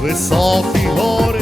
високі гори,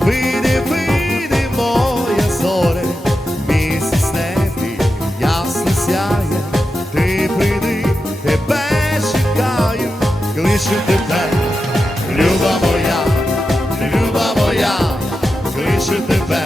вийди, вийди, моє зоре, місяць небі ясно сяє, ти прийди, тебе чекаю, кличу тебе, люба моя, люба моя, кличу тебе,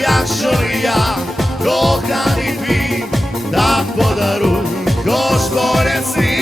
якщо не я, коханий твій, так подаруй, кожбореці.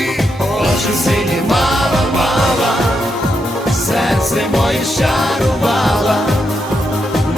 Серце моє щарувала,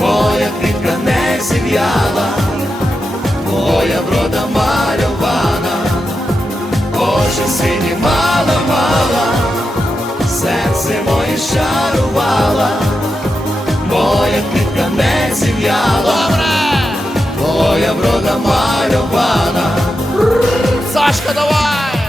моя квітка не зів'яла, моя врода мальована, очі сині мала, мала, серце моє щарувала, моя квітка не зів'яла, моя врода мальована. Сашка, давай!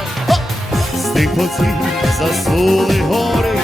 З тих поців засули гори,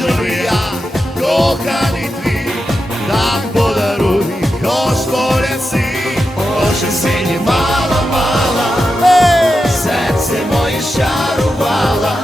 не я, коханий твій, так подаруй, поряд свій, очі сині мала, мала, серце моє щарувала,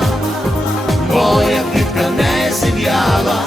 моя квітка не зів'яла,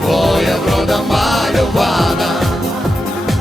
твоя врода мальована,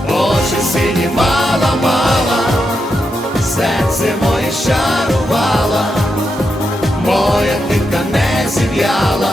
очі сині мала, мала, серце моє щарувала, моя квітка не зів'яла,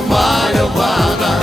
врода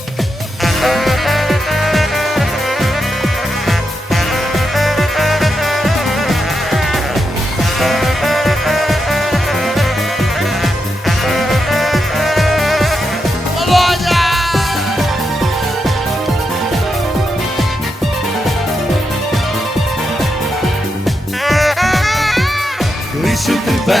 Кличу тебе,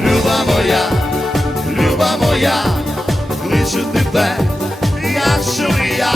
люба моя, моя, кличу тебе, якщо я,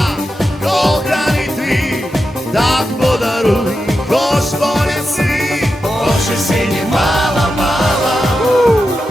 коханий твій, так подаруй, поряд свій, очі сині мала, мала,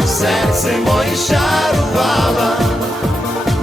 серце моє шарувала,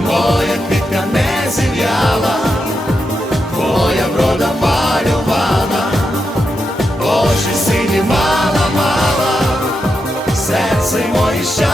моя квітка не зів'яла, твоя врода мальована, очі сині мала, мала, серце моє щастя.